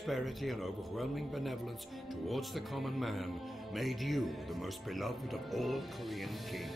prosperity and overwhelming benevolence towards the common man made you the most beloved of all Korean kings.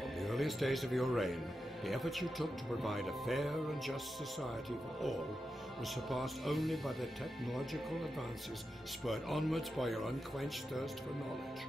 From the earliest days of your reign, the efforts you took to provide a fair and just society for all was surpassed only by the technological advances spurred onwards by your unquenched thirst for knowledge.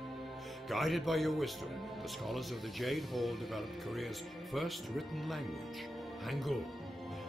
Guided by your wisdom, the scholars of the Jade Hall developed Korea's first written language, Hangul,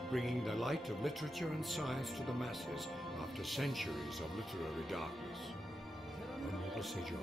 bringing the light of literature and science to the masses after centuries of literary darkness. Honorable Sejong,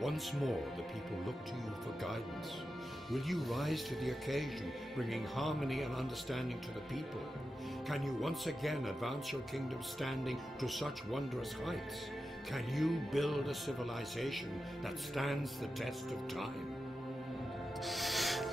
once more the people look to you for guidance. Will you rise to the occasion, bringing harmony and understanding to the people? Can you once again advance your kingdom's standing to such wondrous heights? Can you build a civilization that stands the test of time?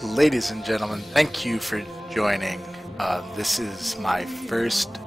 Ladies and gentlemen, thank you for joining. Uh, this is my first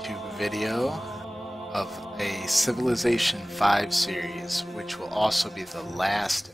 YouTube video of a Civilization 5 series, which will also be the last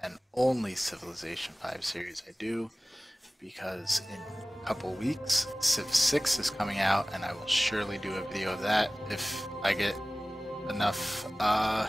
and only Civilization 5 series I do because in a couple weeks Civ 6 is coming out and I will surely do a video of that if I get enough uh,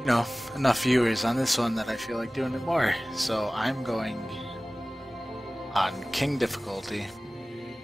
you know enough viewers on this one that I feel like doing it more. So I'm going on King difficulty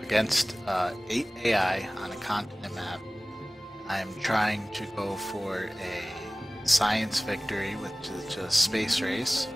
against uh, 8 AI on a continent map I'm trying to go for a science victory, which is just space race.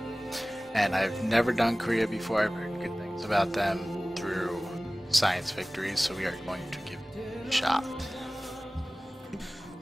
And I've never done Korea before. I've heard good things about them through science victories, so we are going to give it a shot.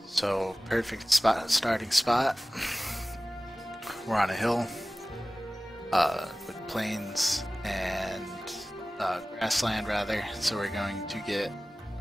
So perfect spot, starting spot. We're on a hill uh, with plains and uh, grassland rather. So we're going to get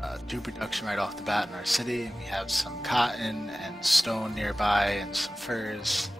uh, do production right off the bat in our city. We have some cotton and stone nearby and some furs.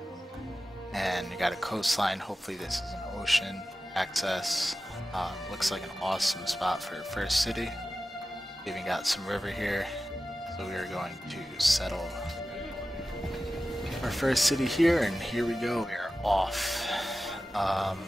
And we got a coastline. Hopefully this is an ocean access. Um, looks like an awesome spot for first city. We even got some river here. So we are going to settle our first city here. And here we go. We are off. Um,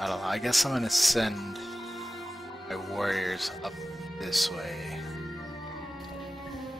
I don't know. I guess I'm going to send my warriors up this way.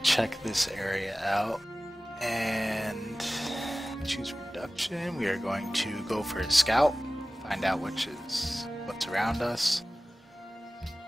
Check this area out and choose reduction. We are going to go for a scout, find out which is what's around us.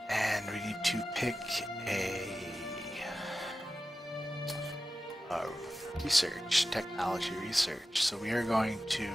And we need to pick a, a research, technology research. So we are going to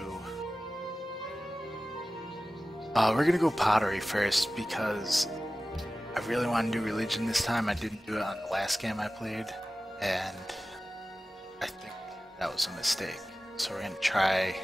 uh, we're gonna go pottery first because I really want to do religion this time. I didn't do it on the last game I played, and I think that was a mistake. So we're going to try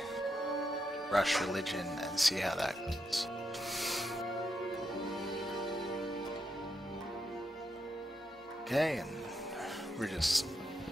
rush religion and see how that goes. Okay, and we're just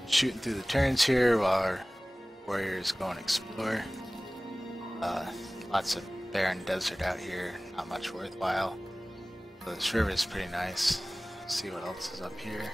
shooting through the turns here while our warriors go and explore. Uh, lots of barren desert out here, not much worthwhile. This river is pretty nice. Let's see what else is up here.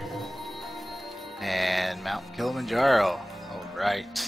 And Mount Kilimanjaro. Alright.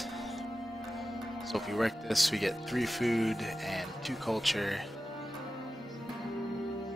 So if we work this, we get three food and two culture.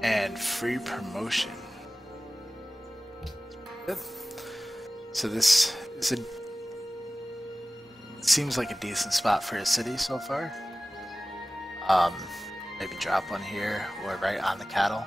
And free promotion. Good. So this is a seems like a decent spot for a city so far. Um, maybe drop one here or right on the cattle.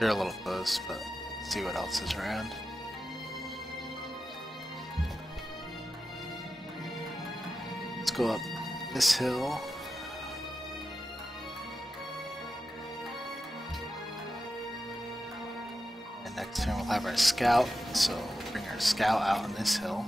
They're a little close, but see what else is around. Let's go up this hill. And next turn we'll have our scout, so we'll bring our scout out on this hill.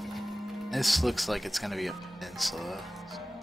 This looks like it's going to be a peninsula.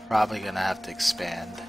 Probably going to have to expand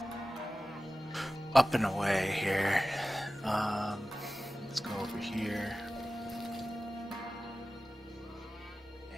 up and away here. Um, Let's go over here.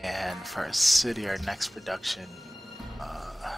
And for our city, our next production, uh,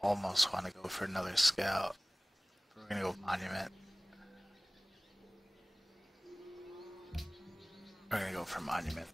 almost want to go for another scout. We're gonna go monument. We're gonna go for monument.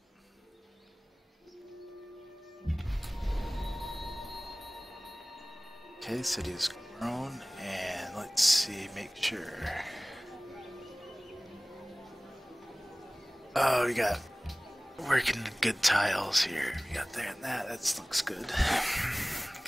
Okay, city is grown, and let's see, make sure. Oh, we got working good tiles here. We got there and that. That looks good.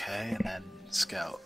Okay, and then scout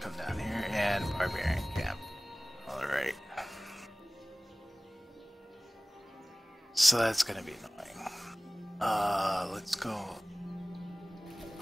come down here and barbarian camp. All right. So that's gonna be annoying. Uh, let's go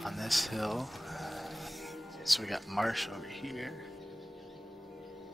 on this hill. So we got marsh over here.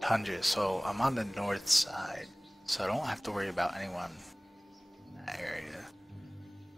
Tundra. So I'm on the north side, so I don't have to worry about anyone in that area.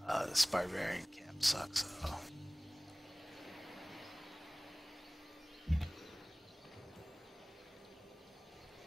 Uh, this barbarian camp sucks though.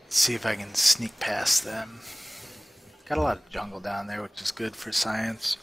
See if I can sneak past them. Got a lot of jungle down there, which is good for science.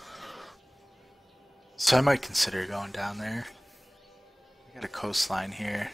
So I might consider going down there. We got a coastline here.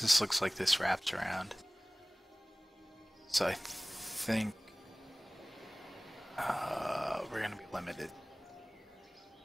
This looks like this wraps around. So I think uh, we're gonna be limited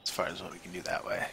as far as what we can do that way.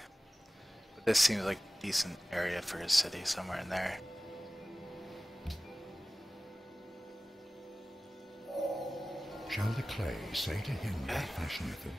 But this seems like a decent area for a city somewhere in there. Shall the clay say to him that fashioneth it,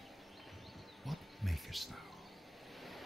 What makest thou?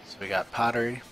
So we got pottery.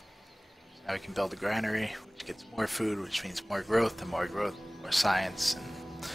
Now we can build a granary, which gets more food, which means more growth, and more growth, more science, and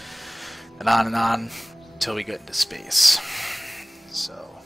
and on and on until we get into space. So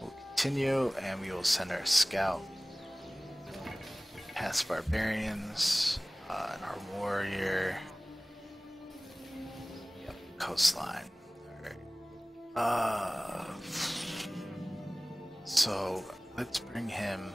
we'll continue, and we will send our scout past barbarians uh, and our warrior. Coastline. Alright. Uh, so let's bring him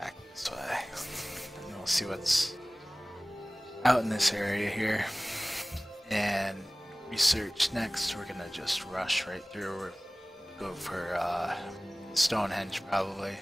back this way. And we'll see what's out in this area here. And research next, we're gonna just rush right through. We're go for uh, Stonehenge probably.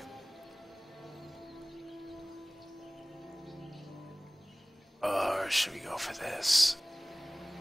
Should we go for this?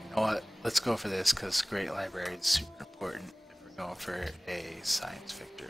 You know what? Let's go for this because Great Library is super important if we're going for a science victory.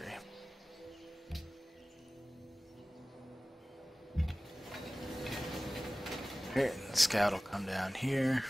Alright, the scout will come down here.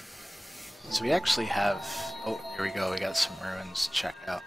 So we actually have... Oh, here we go. We got some ruins to check out.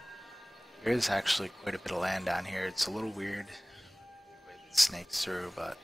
There is actually quite a bit of land down here. It's a little weird the way it snakes through, but...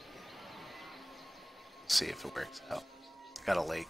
See if it works out. Got a lake.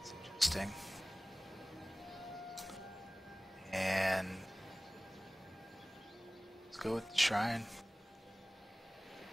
It's interesting. And... Let's go with the shrine.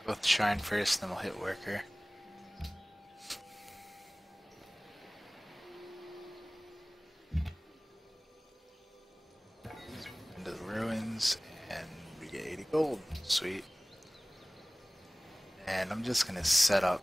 Go with the shrine first, then we'll hit worker. into the ruins and we get 80 gold. Sweet. And I'm just gonna set up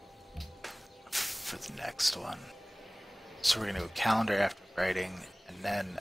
for the next one. So we're gonna go calendar after writing and then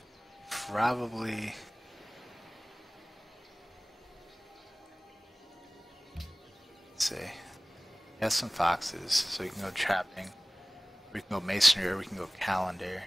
probably let's see. We have some foxes, so we can go trapping. We can go masonry or we can go calendar.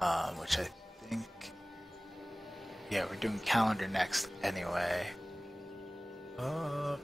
Um, which I think yeah, we're doing calendar next anyway. Uh,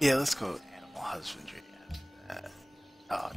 yeah, let's go animal husbandry. Oh,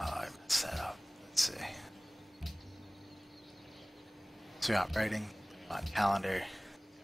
oh, I messed that up. Let's see. So we got writing, want calendar,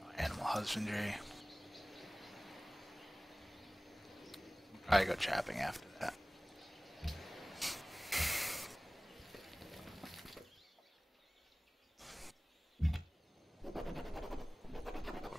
want animal husbandry. Probably go trapping after that.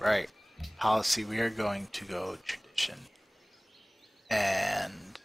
Right. Policy, we are going to go tradition. And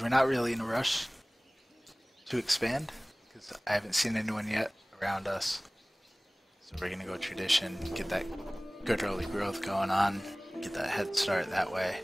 we're not really in a rush to expand, because I haven't seen anyone yet around us. So we're gonna go tradition, get that good early growth going on, get that head start that way.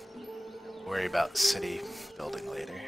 Worry about city building later.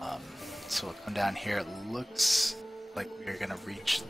Um, so we'll come down here. It looks like we're gonna reach.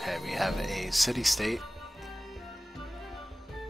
Okay, we have a city state.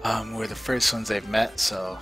Um, we're the first ones they've met, so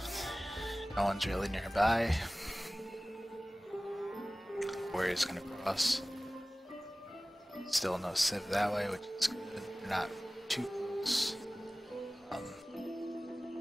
no one's really nearby. Warrior's gonna cross. Still no civ that way, which is good. They're not too close. Um,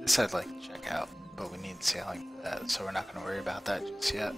this I'd like to check out, but we need sailing for that, so we're not gonna worry about that just yet.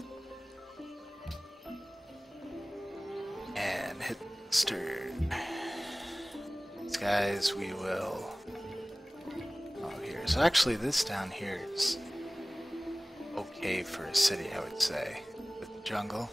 And hit stern. These guys we will Oh, here. So actually, this down here is okay for a city, I would say, with the jungle.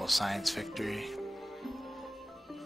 Well, science victory.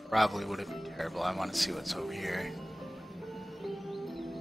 Probably would have been terrible. I want to see what's over here.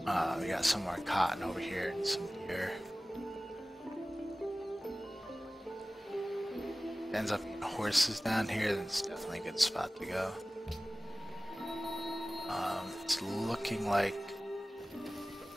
Uh, we got some more cotton over here and some here. Ends up being horses down here, then it's definitely a good spot to go. Um, it's looking like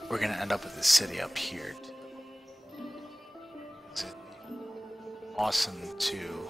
we're gonna end up with a city up here. Awesome to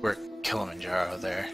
work Kilimanjaro there.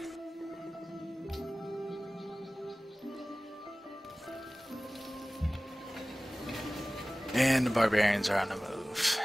And the barbarians are on the move.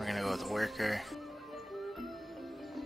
We're gonna go with worker.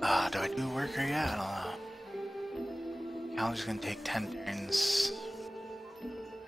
Ah, do I do worker yet? I don't know. Calendar's gonna take 10 turns.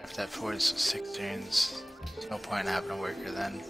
After that, four is six turns. There's no point in having a worker then.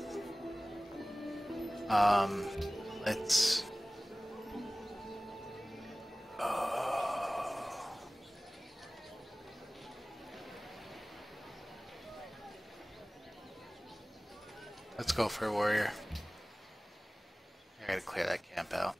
Um, let's. Let's go for a warrior. Clear that camp out.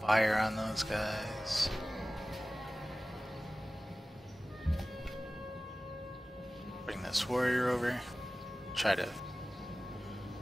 Fire on those guys. Bring this warrior over. Try to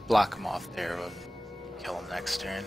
block him off there, but kill him next turn.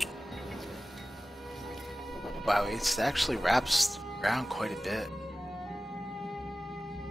Yeah. Wow, it's actually wraps around quite a bit.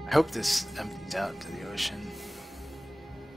I hope this empties out into the ocean.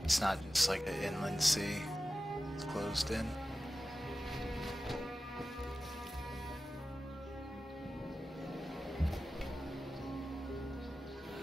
It's not just like an inland sea. It's closed in.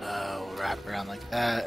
Uh, we'll wrap around like that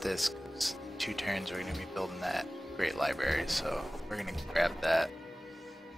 this two turns we're going to be building that great library, so we're going to grab that,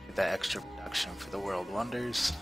get that extra production for the World Wonders.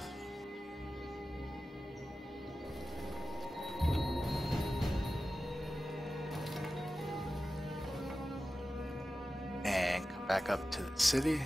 And come back up to the city.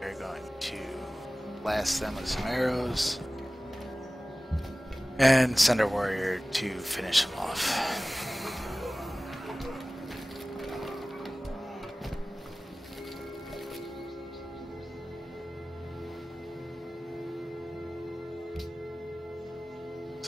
We're going to blast them with some arrows. And send our warrior to finish them off.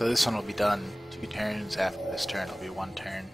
So this one will be done two turns. After this turn, it'll be one turn.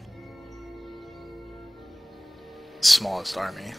Smallest army.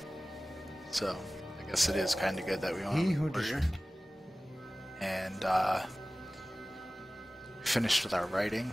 So I guess it is kind of good that we He want who a does- warrior. And uh, finished with our writing.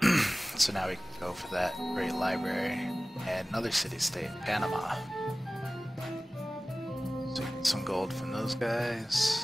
so now we can go for that great library and another city-state, Panama. So get some gold from those guys.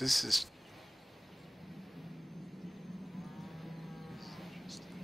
This is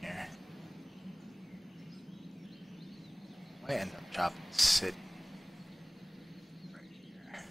here. I end up dropping city. Right here.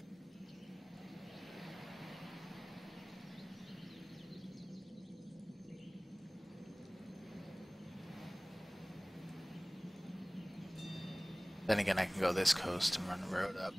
Then again, I can go this coast and run the road up.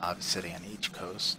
I'll have a city on each coast.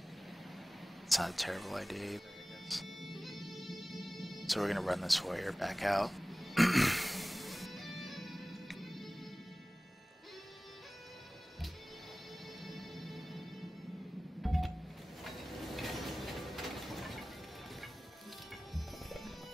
It's not a terrible idea either, I guess. So we're gonna run this warrior back out.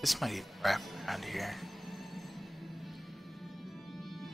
This might even wrap around here.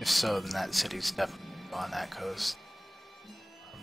If so, then that city's definitely on that coast.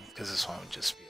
Because um, this one would just be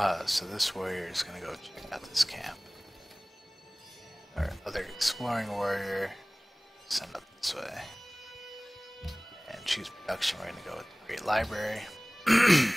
Uh, so this warrior is going to go check out this camp. Our other exploring warrior, send up this way. And choose production, we're going to go with the Great Library.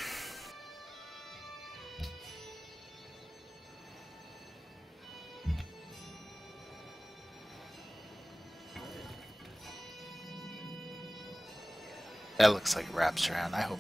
That looks like wraps around. I hope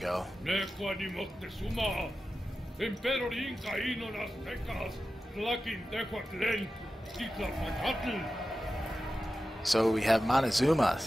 Go. So we have Montezuma,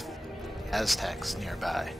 Aztecs nearby.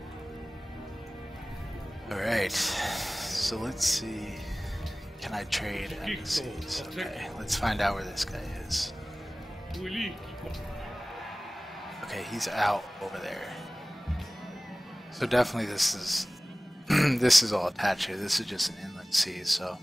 Alright, so let's see. Can I trade embassies? Okay, let's find out where this guy is. Okay, he's out over there. So definitely this is this is all attached here. This is just an inland sea, so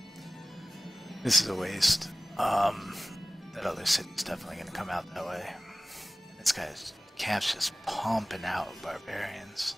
this is a waste. Um, that other city's definitely gonna come out that way. This guy's camp's just pumping out barbarians.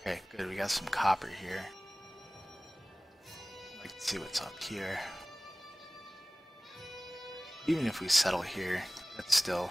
Okay, good. We got some copper here. See what's up here. Even if we settle here, that's still...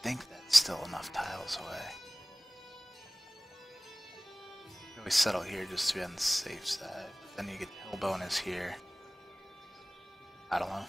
I think that's still enough tiles away. We settle here just to be on the safe side. Then you get the hill bonus here. I don't know.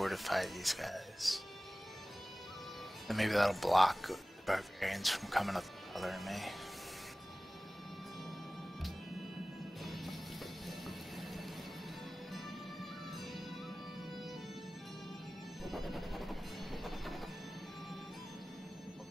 Fortify these guys. And maybe that'll block the barbarians from coming up bothering me.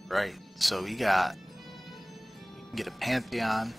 Right, so we got we can get a pantheon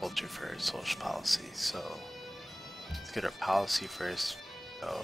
culture for social policy, so let's get our policy first. So,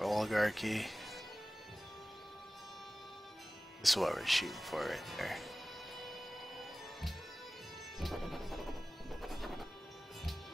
oligarchy. This is what we're shooting for right there.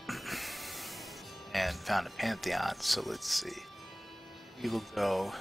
and found a pantheon, so let's see. We will go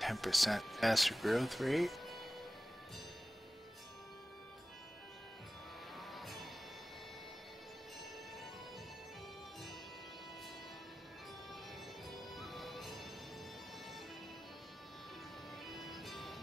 10% faster growth rate.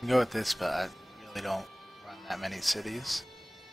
Can go with this, but I really don't run that many cities.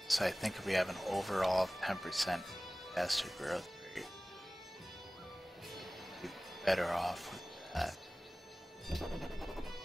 So I think if we have an overall 10% faster growth rate, we'd be better off with that.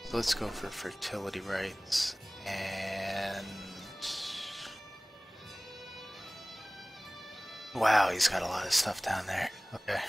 So let's go for fertility rites and Wow, he's got a lot of stuff down there. Okay.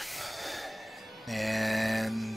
And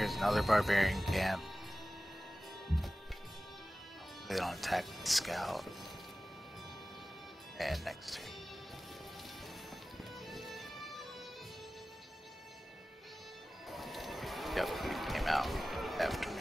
here's another barbarian camp. They don't attack the scout. And next turn. Yep, he came out after me.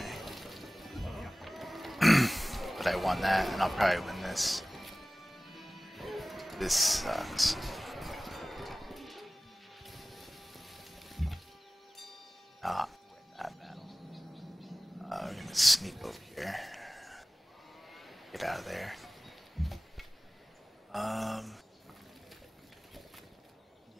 but I won that, and I'll probably win this. This sucks.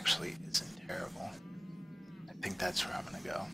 Actually isn't terrible. I think that's where I'm gonna go.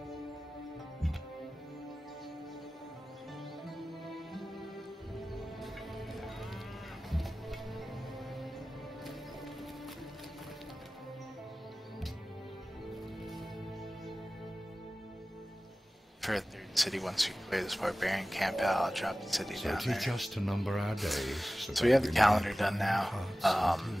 For a third city, once we clear this barbarian camp out, I'll drop the city So down there. us to number our days. So that we have the calendar done now. Um.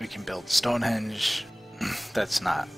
We can build Stonehenge. That's not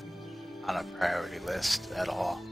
on a priority list at all.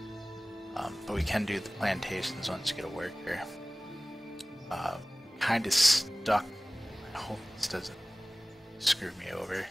Um, but we can do the plantations once you get a worker. Uh, kind of stuck. I hope this doesn't screw me over.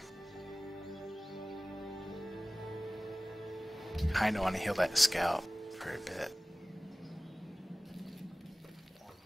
Kind of want to heal that scout for a bit.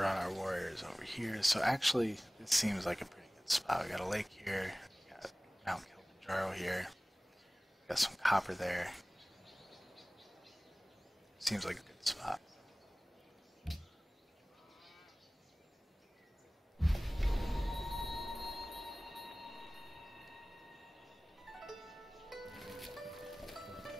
We're on our warriors over here. So actually, this seems like a pretty good spot. We got a lake here. We got Mount Kilimanjaro here. We got some copper there. Seems like a good spot.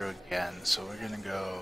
Let's again. So we're gonna go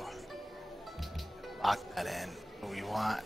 lock that in. But we want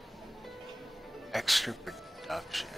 extra production.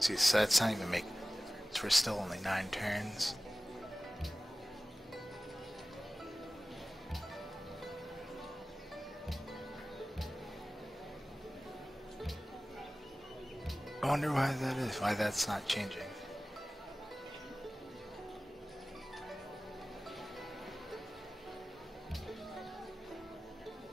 See, so that's not even making a difference. We're still only nine turns. Wonder why that is, why that's not changing.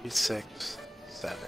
Three, six, seven.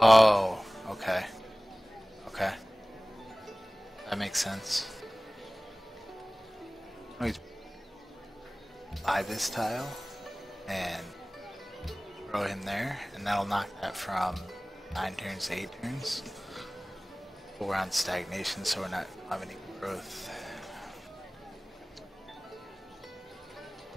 Oh, okay. Okay. That makes sense. Let me buy this tile and throw him there, and that'll knock that from 9 turns to 8 turns. But we're on stagnation, so we're not having any growth.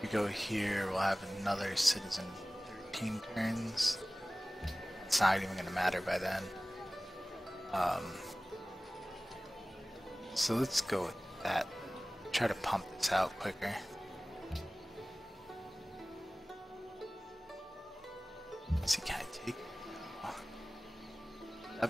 We go here, we'll have another citizen 13 turns. It's not even going to matter by then. Um, so let's go with that. Try to pump this out quicker.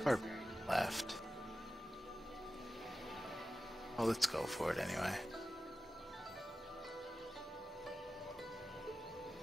Barbarian left? Oh, let's go for it anyway.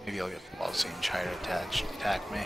Maybe I'll get ballsy and try to attach, attack me.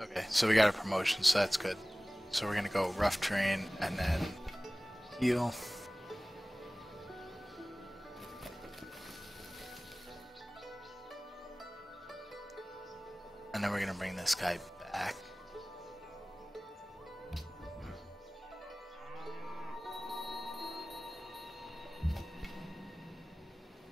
Okay, so we got a promotion, so that's good. So we're gonna go rough terrain and then heal. And then we're gonna bring this guy back.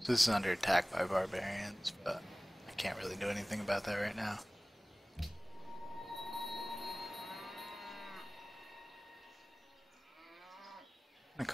So this is under attack by barbarians, but I can't really do anything about that right now.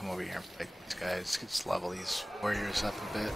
Come over here and fight these guys. Let's level these warriors up a bit.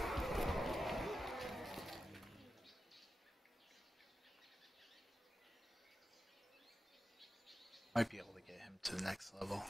Might be able to get him to the next level.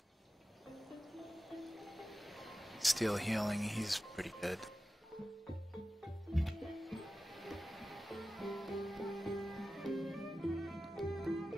Steel healing, he's pretty good.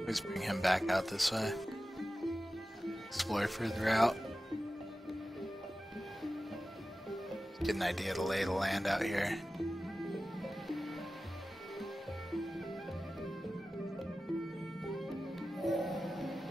Let's bring him back out this way. Explore further out. Get an idea of the lay of the land out here.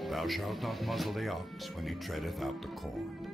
Thou shalt not muzzle the ox when he treadeth out the corn.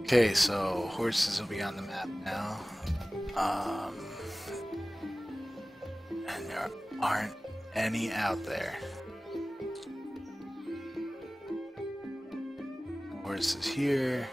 Okay, so horses will be on the map now. Um, and there aren't any out there. Horses here.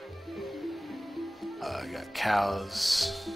Uh, got cows.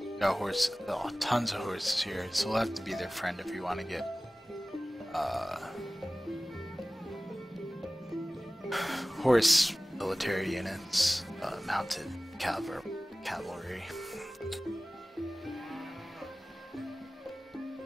We Got horses. oh, tons of horses here. So we'll have to be their friend if we want to get uh, horse military units, uh, mounted cavalry. cavalry.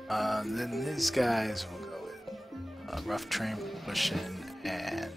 Uh, then these guys will go with uh, rough terrain pushing and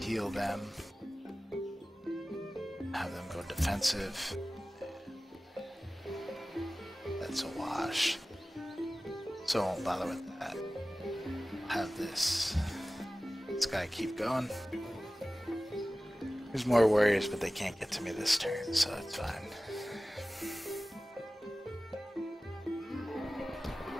heal them. Have them go defensive. That's a wash. So I won't bother with that. Have this this guy keep going. There's more warriors, but they can't get to me this turn, so that's fine.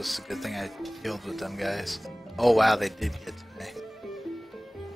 Close. Good thing I healed with them guys. Oh wow, they did get to me.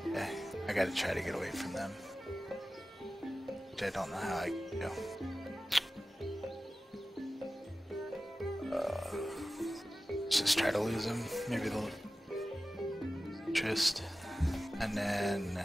Okay, I gotta try to get away from them. Which I don't know how I can do. Uh, let's just try to lose them. Maybe they'll interest. And then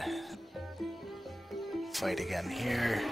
fight again here.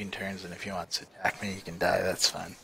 Between turns, and if he wants to attack me, he can die. That's fine.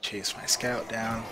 Chase my scout down.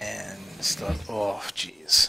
And still. Oh, jeez.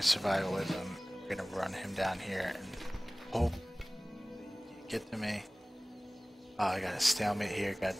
For survivalism. We're gonna run him down here and hope he get to me. Oh, I got a stalemate here. Got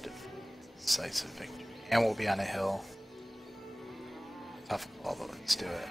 decisive victory, and we'll be on a hill. Tough call, but let's do it.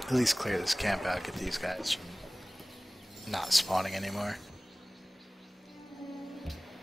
At least clear this camp out. Get these guys from not spawning anymore.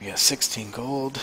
We got 16 gold.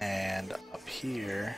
And up here,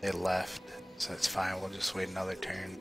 they left, so that's fine. We'll just wait another turn.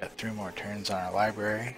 Got three more turns on our library.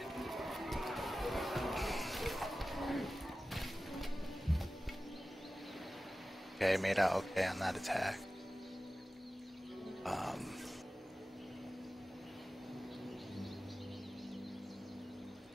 Okay, made out okay on that attack. Um,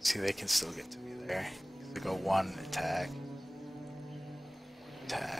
see, they can still get to me there. They go one attack attack.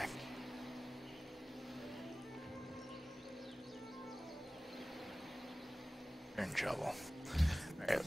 You're in trouble. Alright.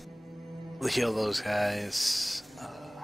We'll heal those guys. Uh,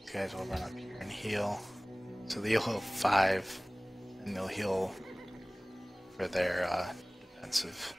these guys will run up here and heal. So they'll heal five, and they'll heal for their uh, defensive.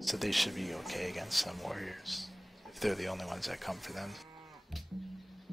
So they should be okay against some warriors. If they're the only ones that come for them.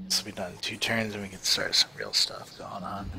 This will be done in two turns and we can start some real stuff going on.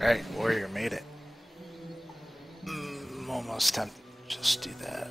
Alright, warrior made it. Mm, almost tempted to just do that.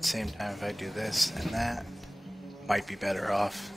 Same time if I do this and that, might be better off.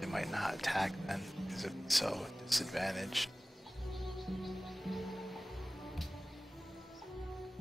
They might not attack then, because it'd so disadvantaged.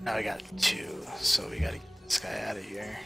Now I got two, so we gotta get this guy out of here.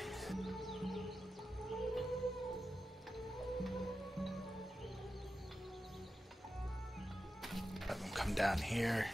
Come down here.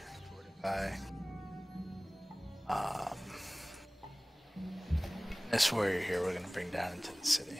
Um, this warrior here we're going to bring down into the city.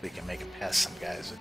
We can make it past some guys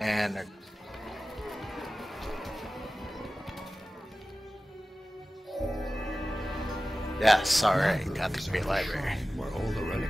And they're Yes, alright, got the Great Library.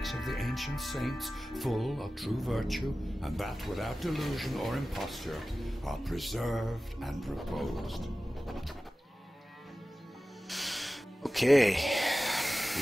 Where all the relics of the ancient saints, full of true virtue, and that without delusion or imposture, are preserved and reposed. Okay,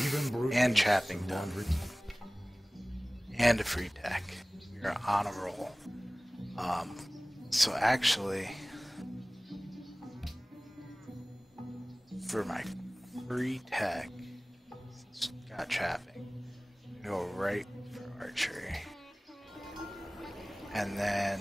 Even And trapping and done. and a free tech. We are on a roll. Um, so actually, for my free tech, got trapping. Go right for archery, and then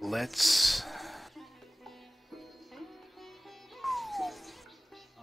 let's.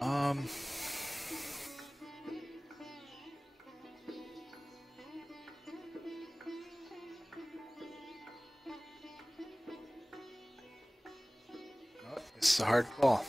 Um. Oh, is a hard call,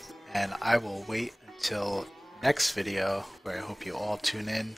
I will wait until next video where I hope you all tune in,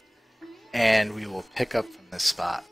and we will pick up from this spot.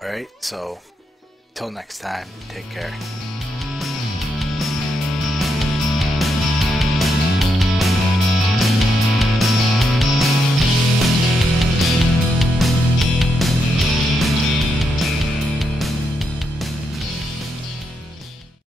Alright, so till next time, take care.